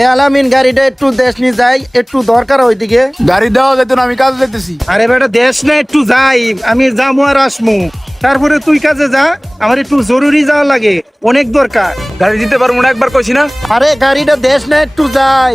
এ আলামিন গাড়িটা একটু দেশ নিয়ে যাই একটু দরকার ওইদিকে। গাড়ি দেওয়া যেত না আমি কাজে যেতেছি আরে বেটা দেশ না একটু যাই আমি যাব আর আসমু। তারপরে তুই কাজে যা আমার একটু জরুরি যাওয়া লাগে অনেক দরকার। গাড়ি দিতে পারব না একবার কইছি না? আরে গাড়িটা দেশ না একটু যাই।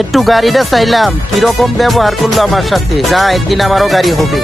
একটু গাড়িটা চাইলাম কীরকম ব্যবহার করল আমার সাথে? যা একদিন আমারও গাড়ি হবে।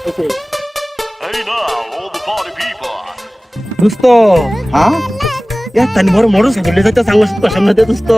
Hey now, all the party people. দোস্ত। হ্যাঁ তানি বড় মোটর সাইকেল যাইতে সাংবাদিক সামনে দিয়ে দোস্ত।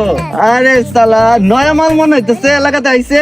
আরে সালা নয়া মাল মনে হইতেছে এলাকাতে আইছে।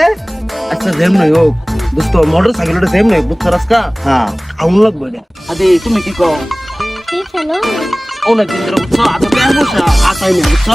আচ্ছা জেম নাই হোক। দোস্ত মোটর সাইকেলটা জেম নাই বুঝছ রাস্কা হ্যাঁ। আউন লাগবে এটা। আদি তুমি কি কও? হলো অনেক দিন ধরে বুঝছ আজ বসা আসাই না বুঝছ?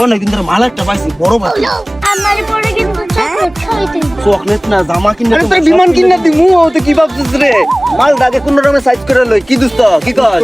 ধরে মাল একটা পাইছি বড় পাইছি আমার পরে কিন্তু চকলেট খাইতে চকলেট না জামা কিনে আরে তুই বিমান কিনে দিমু তো কি ভাবছিস রে? মাল দাগে কোন রকমে সাইজ করে লই কি দোস্ত কি কর?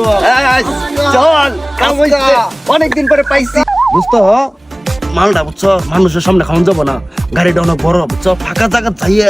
চল কাম হইছে। অনেক দিন পরে পাইছি। দোস্ত মালটা বুঝছ মানুষের সামনে খাওয়ান যাব না। গাড়িটা অনেক বড় বুঝছ? ফাঁকা জায়গা যাইয়ে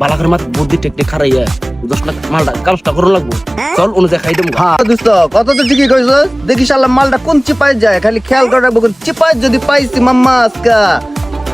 বালাকের মাথা বুদ্ধি টেকটে খারাইয়ে দশ লাখ মালটা কাজটা করে লাগবো। চল অনুযায়ী খাই দেবো হ্যাঁ দোস্ত কত তো ঠিকই কইছ দেখি শালা মালটা কোন চিপায় যায় খালি খেয়াল করে রাখব চিপায় যদি পাইছি মাম্মা আজকা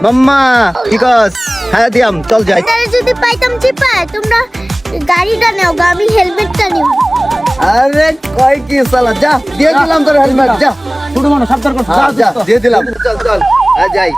মাম্মা কি কস হ্যাঁ দিয়াম চল যাই। যদি পাইতাম চিপায় তোমরা গাড়িটা নাও আমি হেলমেটটা নিব আরে কয় কি সালা? যা দিয়ে দিলাম তোর হেলমেট। যা। ছোট মানুষ সাবধান করছ যা দিয়ে দিলাম। চল চল যাই।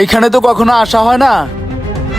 এইখানে তো কখনো আসা হয় না।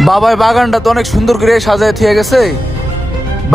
বাবাই বাগানটা তো অনেক সুন্দর করে সাজায় থিয়ে গেছে।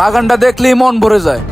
বাগানটা দেখলেই মন ভরে যায়।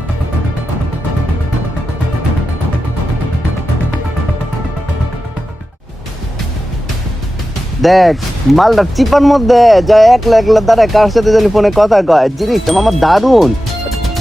দেখ, মালটা চিপার মধ্যে যা একলা একলা দাঁড়ায় কার সাথে জানি ফোনে কথা কয়। জিনিসটা আমার দারুণ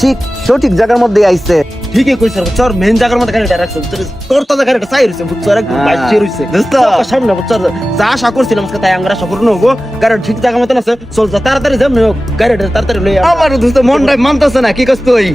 ঠিক সঠিক জায়গার মধ্যে আইছে। ঠিকই কইছ আর মেন জায়গার মধ্যে গাড়িটা রাখছে তোর তো গাড়িটা চাই রইছে বুঝছ? আর একদম হ্যাঁ। বাইচে রইছে দোস্ত। সামনে বুঝছ? যা আশা করছিলাম আজকে তাই আমরা করুন হব গাড়ি ঠিক জায়গা মতন আছে চল যা তাড়াতাড়ি যাম হোক গাড়িটা তাড়াতাড়ি লই। আমার দোস্ত মনটা মানতেছে না কি কস তুই?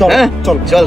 চল হ্যাঁ? চল চল।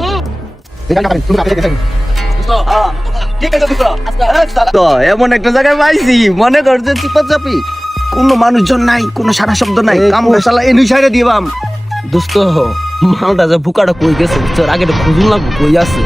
তো এমন একটা জায়গায় পাইছি মনে করছে চিপা চাপি কোনো মানুষজন নাই কোনো সারা শব্দ নাই কাম মশলা এনু সাইডে দিবাম দোস্ত মালটা যে বুকাটা কই গেছে বুঝছ আগে তো খুঁজুন লাগবো কই আছে?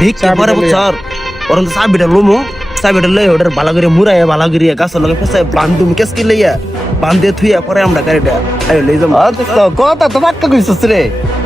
দেখতে পারে বুঝছ আর ওরন তো চাবিটা লোমো চাবিটা লই ওটার বালা করে মুরাই বালা করে গাছের লগে ফেসাই বান্ধুম কেসকি লইয়া বান্ধে থুইয়া পরে আমরা গাড়িটা আই লই দোস্ত কথা তো বাক্য কইছস রে।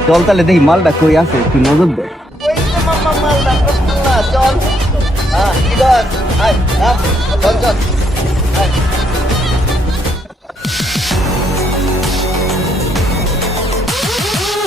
চল তাহলে দেখি মালটা কই আছে তুই নজর দে।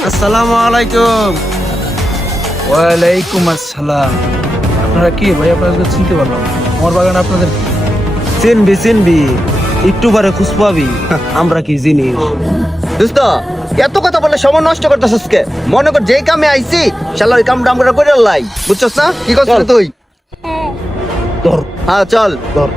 আসসালামু আলাইকুম। ওয়ালাইকুম আসসালাম। আপনারা কি ভাই? আপনাদের চিনতে পারলাম। আমার বাগান আপনাদের চিনবি চিনবি। একটু পরে খুশ পাবি। আমরা কি জিনিস? দোস্ত এত কথা বলে সময় নষ্ট করতেছিস কে মনে কর যেই কামে আইছি শালা ওই কামটা আমরা করে লাই। বুঝছস না? কি করছিস তুই? ধর। হ্যাঁ চল। ধর।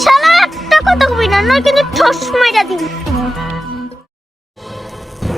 শালা একটা কথা কবি না নয় কিন্তু ঠস মাইরা দিব।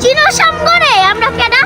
চিনো সামগরে আমরা কেডা?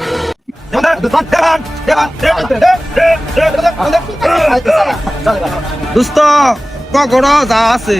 দোস্ত কগড় যা আছে।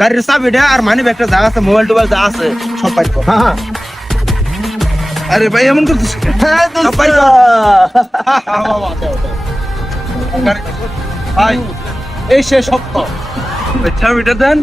গাড়ির চাবিটা আর মানি ব্যাগটা যা আছে মোবাইল টোবাইল যা আছে সব পাইব হ্যাঁ হ্যাঁ। আরে ভাই এমন করতেছ? হ্যাঁ দোস্ত। পাইব। ভাই। এই সে সত্য ওই চাবিটা দেন।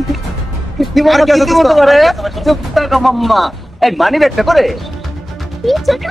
চুপ থাকো মাম্মা। এই মানি ব্যাগটা করে কি ছোট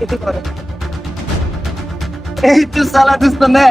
হতে পারে। এই তো সালা দোস্ত নে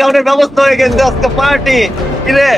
কাউন্টের ব্যবস্থা হয়ে গেছে আজকে পার্টি। কিরে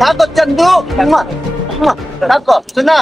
থাকো চন্দু। থাকো শোনা।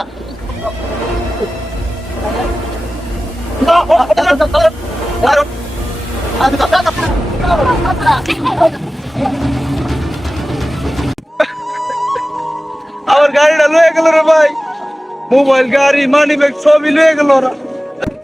আমার গাড়িটা লয়ে গেল রে ভাই। মোবাইল, গাড়ি মানি ব্যাগ সবই লয়ে গেল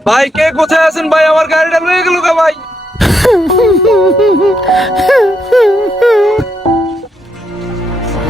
ভাই, কে কোথায় আছেন ভাই? আমার গাড়িটা লয়ে গেল কা ভাই।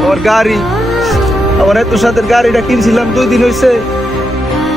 আমার গাড়ি, আমার এত সাথে গাড়িটা কিনছিলাম, দুই দিন হইছে।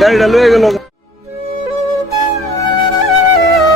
গাড়িটা লয়ে গেল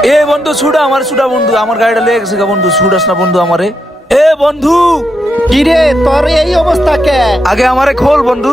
এ বন্ধু ছুটা আমার ছুটা বন্ধু আমার গাড়িটা লেগে গেছে বন্ধু ছুটাস না বন্ধু আমারে। এ বন্ধু! কিরে তোর এই অবস্থা কে? আগে আমারে খোল বন্ধু।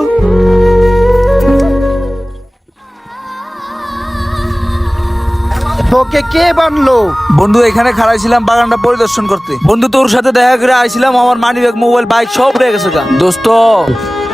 তোকে কে বানলো? বন্ধু এখানে খাড়াইছিলাম বাগানটা পরিদর্শন করতে। বন্ধু তোর সাথে দেখা করে আইছিলাম আমার মানি ব্যাগ মোবাইল বাইক সব রয়ে গেছে দোস্ত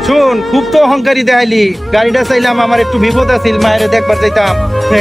শুন খুব তো অহংকারী দেখাইলি। গাড়িটা চাইলাম আমার একটু বিপদ আছিল মায়ের দেখবার যাইতাম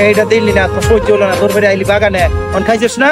এইটা দিলি না তো সহ্য হলো না তোর বাড়ি আইলি বাগানে। অন খাইছিস না?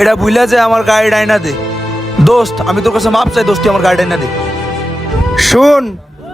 এটা ভুলে যে আমার গাড়িটা আইনা দে। দোস্ত আমি তোর কাছে মাপ চাই দোস্তি আমার গাড়িটা আইনা দে। শুন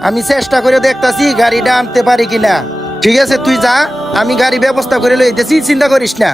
আমি চেষ্টা করে দেখতাছি গাড়িটা আনতে পারি কিনা। ঠিক আছে তুই যা আমি গাড়ি ব্যবস্থা করে লইতেছি চিন্তা করিস না।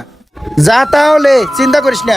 যা তাহলে চিন্তা করিস না।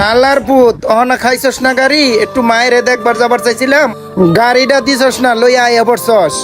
আল্লাহর পুত অহনা খাইছস না গাড়ি? একটু মায়ের দেখবার যাবার চাইছিলাম। গাড়িটা দিছস না লই আয় পড়ছস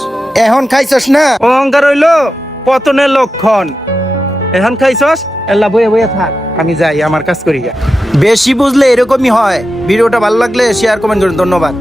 এখন খাইছস না? অহংকার হইল? পতনের লক্ষণ। এখন খাইছস? এল্লা বয়ে বয়ে থাক আমি যাই আমার কাজ করি। বেশি বুঝলে এরকমই হয়। ভিডিওটা ভালো লাগলে শেয়ার কমেন্ট করুন ধন্যবাদ।